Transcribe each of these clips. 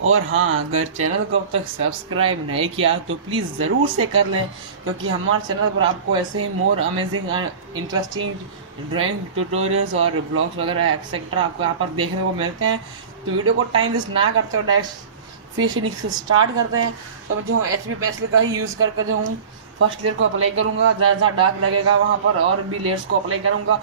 और हाँ अगर चैनल को अब तक सब्सक्राइब नहीं किया तो प्लीज़ ज़रूर से कर लें, क्योंकि हमारे चैनल पर आपको ऐसे ही more amazing interesting drawing tutorials और ब्लॉग्स वगैरह एक्सेट्रा आपको यहाँ पर देखने को मिलते हैं। तो वीडियो को टाइम वेस्ट ना करते हो डायरेक्ट फिर से स्टार्ट करते हैं। तो मैं जो हूँ एच पी पेंसिल का ही यूज़ करके जो हूँ फ़र्स्ट लेयर को अप्लाई करूँगा ज़्यादा जहाँ डार्क लगेगा वहाँ पर और भी लेयर्स को अप्लाई करूँगा।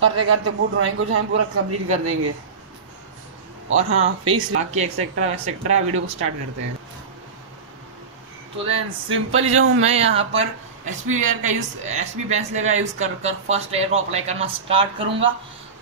करते करते वो ड्राइंग को जो है पूरा कंप्लीट कर देंगे। और हाँ फेस बाकी et cetera et cetera video को स्टार्ट करते हैं। तो देन सिंपली जो हूँ मैं यहाँ पर एच पी लेयर का यूज़ एच पी पेंसिल का यूज़ कर कर फ़र्स्ट लेयर को अप्लाई करना स्टार्ट करूँगा।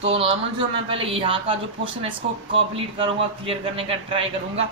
तो नॉर्मल जो मैं पहले यहाँ का जो पोर्शन है, इसको कंप्लीट करूँगा क्लियर करने का ट्राई करूँगा।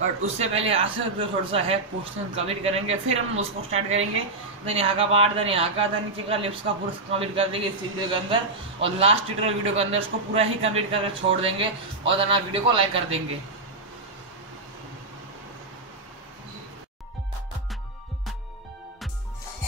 बट उससे पहले यहाँ से जो थोड़ा सा है पोर्शन कंप्लीट करेंगे, फिर हम उसको स्टार्ट करेंगे। देन यहाँ का पार्ट देन यहाँ का नीचे का लिप्स का पूरा कंप्लीट कर देंगे इस वीडियो के अंदर। और लास्ट ट्यूटोरियल वीडियो के अंदर इसको पूरा ही कंप्लीट करके छोड़ देंगे और देन वीडियो को लाइक कर देंगे।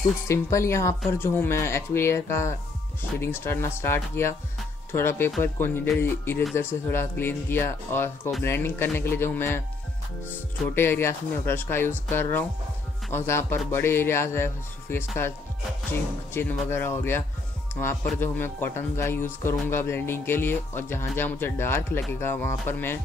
तो सिंपल यहाँ पर जो हूँ मैं एच का शेडिंग करना स्टार्ट किया। थोड़ा पेपर को नीडेड इरेजर से थोड़ा क्लीन किया और उसको ब्लेंडिंग करने के लिए जो मैं छोटे एरियाज़ में ब्रश का यूज़ कर रहा हूँ। और जहाँ पर बड़े एरियाज़ है फेस का चिन वगैरह हो गया। वहाँ पर जो मैं कॉटन का यूज़ करूँगा ब्लेंडिंग के लिए, और जहाँ जहाँ मुझे डार्क लगेगा, वहाँ पर मैं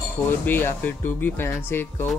फोर बी या फिर टू बी पेंसिल को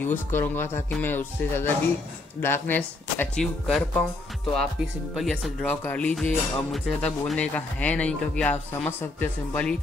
यूज़ करूँगा ताकि मैं उससे ज़्यादा भी डार्कनेस अचीव कर पाऊँ। तो आप भी सिंपली ऐसे ड्रॉ कर लीजिए, और मुझे ज़्यादा बोलने का है नहीं, क्योंकि आप समझ सकते हो सिंपली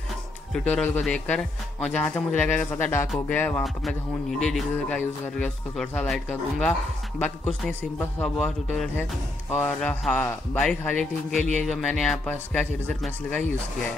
ट्यूटोरियल को देखकर, और जहाँ से मुझे लगा कि ज़्यादा डार्क हो गया है, वहाँ पर मैं जो हूँ नीडे डिटेल का यूज़ करके उसको थोड़ा सा लाइट कर दूँगा। बाकी कुछ नहीं सिंपल सा बहुत ट्यूटोरियल है। और हाँ बाइक हाईलाइटिंग के लिए जो मैंने यहाँ पर स्केच इरेजर पेंसिल का यूज़ किया है।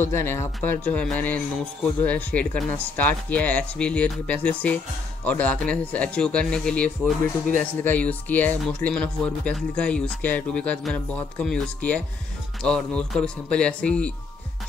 तो देन यहाँ पर जो है मैंने नोज़ को जो है शेड करना स्टार्ट किया है एच बी लेयर के पेंसिल से और डार्कनेस अचीव करने के लिए four B two B pencil का यूज़ किया है। मोस्टली मैंने फोर बी पेंसिल का यूज़ किया है। टू बी का मैंने बहुत कम यूज़ किया है। और नोज़ को भी सिंपल ऐसे ही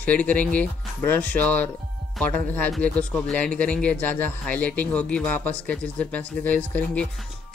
शेड करेंगे। ब्रश और कॉटन के हेल्प लेकर उसको ब्लेंड करेंगे। जहाँ जहाँ हाईलाइटिंग होगी, वहाँ पर स्केच इरेजर पेंसिल का यूज़ करेंगे।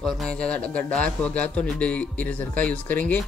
और कहीं ज़्यादा अगर डार्क हो गया तो इरेजर का यूज़ करेंगे।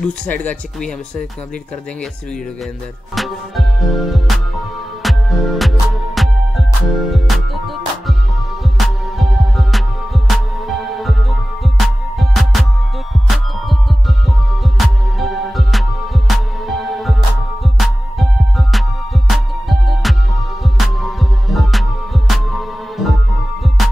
दूसरी साइड का चेक भी हम इसे कंप्लीट कर देंगे इस वीडियो के अंदर।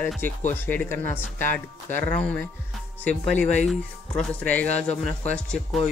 वाले चेक को शेड करना स्टार्ट कर रहा हूँ मैं। सिंपली वही प्रोसेस रहेगा जो मैंने फ़र्स्ट चेक को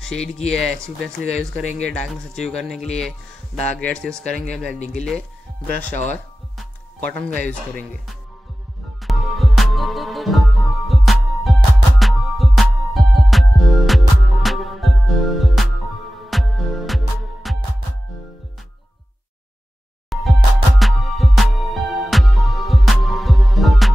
शेड किया है। एच पेंसिल का यूज़ करेंगे डार्कनेस अचीव करने के लिए डार्क रेड्स यूज़ करेंगे ब्लेंडिंग के लिए ब्रश और कॉटन का यूज़ करेंगे।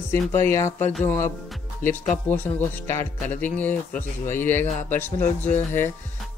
सिंपल यहाँ पर जो अब लिप्स का पोर्शन को स्टार्ट कर देंगे प्रोसेस वही रहेगा। पर इसमें जो है,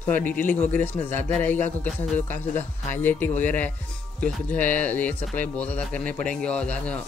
थोड़ा डिटेलिंग वगैरह इसमें ज़्यादा रहेगा, क्योंकि इसमें जो काफ़ी ज़्यादा हाईलाइटिंग वगैरह है तो इसमें जो है ये सप्लाई बहुत ज़्यादा करने पड़ेंगे और ज़्यादा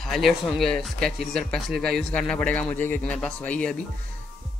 हाईलाइट्स होंगे। स्केच इरेजर पेंसिल का यूज़ करना पड़ेगा मुझे, क्योंकि मेरे पास वही है अभी।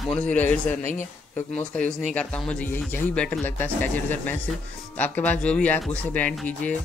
मोनो ज़ीरो इरेजर नहीं है, क्योंकि मैं उसका यूज़ नहीं करता हूँ। मुझे यही यही बेटर लगता है स्केच इरेजर पेंसिल आपके पास जो भी आप उससे ब्रांड कीजिए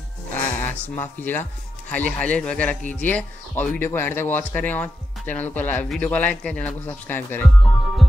माफ़ कीजिएगा। हाईली हाईलाइट वगैरह कीजिए और वीडियो को एंड तक वॉच करें और चैनल को वीडियो को लाइक करें चैनल को सब्सक्राइब करें।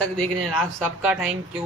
तक देखने आप सबका थैंक यू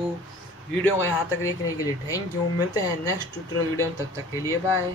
वीडियो को यहाँ तक देखने के लिए थैंक यू मिलते हैं नेक्स्ट ट्यूटोरियल वीडियो तब तक के लिए बाय